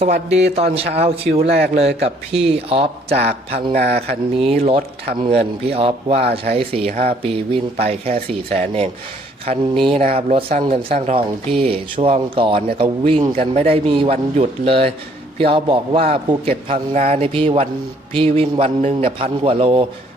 สวัสดีตอนเช้าคิวแรกเลยกับพี่ออฟจากพังงาคันนี้รถทำเงินพี่ออฟว่าใช้4-5ปีวิ่งไปแค่4 0 0แสนเอง คันนี้นะครับรถสร้างเงินสร้างทองของพี่ช่วงก่อนเนี่ยก็วิ่งกันไม่ได้มีวันหยุดเลย พี่ออฟบอกว่าภูเก็ตพังงาในพี่วันพี่วิ่งวันหนึ่งเนี่ยพันกว่าโล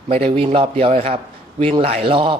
ไม่ได้วิ่งรอบเดียวนะครับ วิ่งหลายรอบ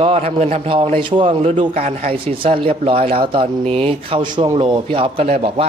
ก็ทำเงินทำทองในช่วงฤดูการไฮซีซั่นเรียบร้อยแล้วตอนนี้เข้าช่วงโลพี่ออฟก็เลยบอกว่า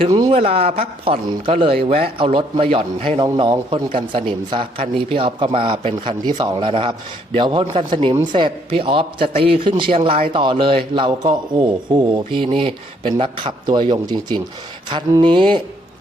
ถึงเวลาพักผ่อนก็เลยแวะเอารถมาหย่อนให้น้องๆพ่นกันสนิมซะคันนี้พี่ออฟก็มาเป็นคันที่สองแล้วนะครับ เดี๋ยวพ่นกันสนิมเสร็จพี่ออฟจะตีขึ้นเชียงรายต่อเลย เราก็โอ้โหพี่นี่เป็นนักขับตัวยงจริง ๆ คันนี้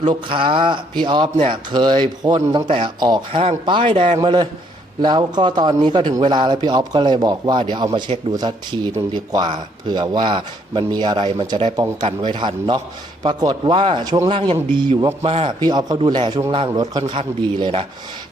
ลูกค้าพี่ออฟเนี่ยเคยพ่นตั้งแต่ออกห้างป้ายแดงมาเลย แล้วก็ตอนนี้ก็ถึงเวลาแล้วพี่ออฟก็เลยบอกว่าเดี๋ยวเอามาเช็คดูสักทีหนึ่งดีกว่า เผื่อว่ามันมีอะไรมันจะได้ป้องกันไว้ทันเนาะปรากฏว่าช่วงล่างยังดีอยู่มากๆพี่ออฟเขาดูแลช่วงล่างรถค่อนข้างดีเลยนะ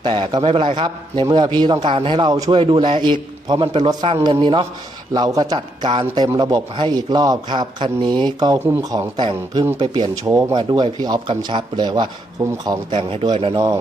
แต่ก็ไม่เป็นไรครับ ในเมื่อพี่ต้องการให้เราช่วยดูแลอีก เพราะมันเป็นรถสร้างเงินนี่เนาะเราก็จัดการเต็มระบบให้อีกรอบครับ คันนี้ก็หุ้มของแต่งเพิ่งไปเปลี่ยนโชคมาด้วยพี่ออฟกำชับเลยว่าหุ้มของแต่งให้ด้วยนะน้อง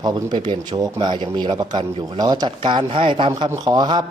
พอเพิ่งไปเปลี่ยนโชคมายังมีรับประกันอยู่ แล้วก็จัดการให้ตามคำขอครับ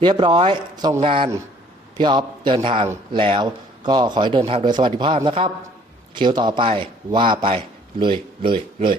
เรียบร้อยส่งงานพี่ออฟเดินทางแล้ว ก็ขอให้เดินทางโดยสวัสดิภาพนะครับคิวต่อไปว่าไปลุยลุยลุย